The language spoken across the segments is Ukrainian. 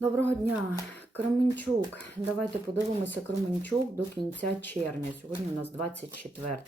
Доброго дня, Кременчук. Давайте подивимося Кременчук до кінця червня. Сьогодні у нас 24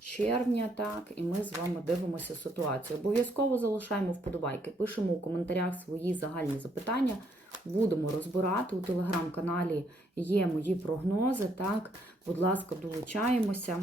червня, так, і ми з вами дивимося ситуацію. Обов'язково залишаємо вподобайки, пишемо у коментарях свої загальні запитання. Будемо розбирати у телеграм-каналі. Є мої прогнози. Так, будь ласка, долучаємося.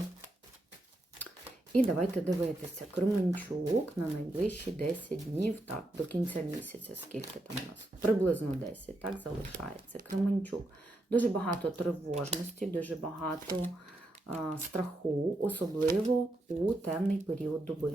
І давайте дивитися. Кременчук на найближчі 10 днів, так, до кінця місяця, скільки там у нас? Приблизно 10, так, залишається. Кременчук. Дуже багато тривожності, дуже багато а, страху, особливо у темний період доби.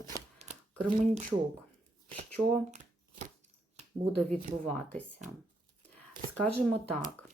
Кременчук, що буде відбуватися? Скажімо так.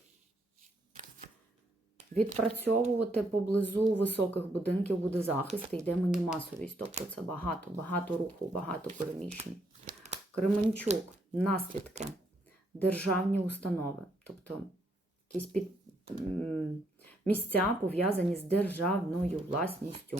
Відпрацьовувати поблизу високих будинків буде захист, і йде мені масовість. Тобто це багато, багато руху, багато переміщень. Кременчук, наслідки, державні установи, тобто якісь під, місця пов'язані з державною власністю.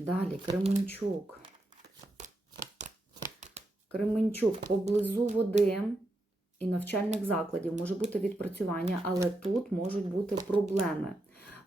Далі Кременчук. Кременчук поблизу води і навчальних закладів може бути відпрацювання, але тут можуть бути проблеми.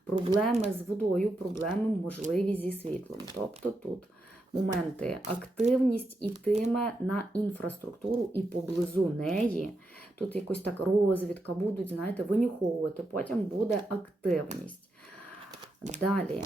Проблеми з водою, проблеми можливі зі світлом. Тобто тут моменти активність ітиме на інфраструктуру і поблизу неї. Тут якось так розвідка будуть, знаєте, винюховувати, потім буде активність. Далі,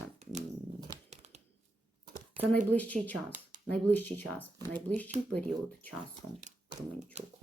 це найближчий час, найближчий час, найближчий період часу Кременчуку.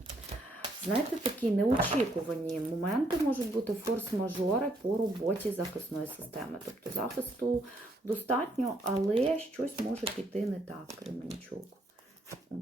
Знаєте, такі неочікувані моменти можуть бути форс-мажори по роботі захисної системи. Тобто захисту достатньо, але щось може піти не так, Кременчук.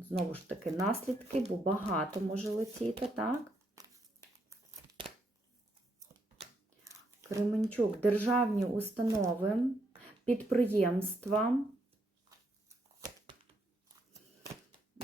Знову ж таки, наслідки, бо багато може летіти, так? Кременчук, державні установи, підприємства.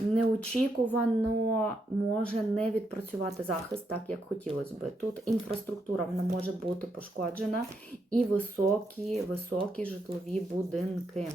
Неочікувано може не відпрацювати захист так, як хотілося би. Тут інфраструктура вона може бути пошкоджена і високі, високі житлові будинки.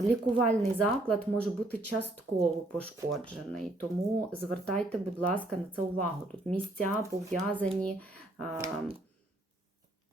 Лікувальний заклад може бути частково пошкоджений, тому звертайте, будь ласка, на це увагу. Тут місця пов'язані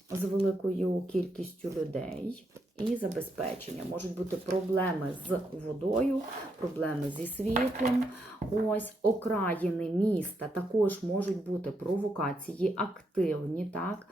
з великою кількістю людей і забезпечення. Можуть бути проблеми з водою, проблеми зі світлом. Ось окраїни міста також можуть бути провокації, активні, так?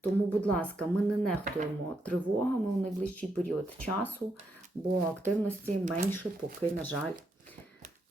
Тому, будь ласка, ми не нехтуємо тривогами у найближчий період часу, бо активності менше поки, на жаль,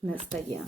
не стає.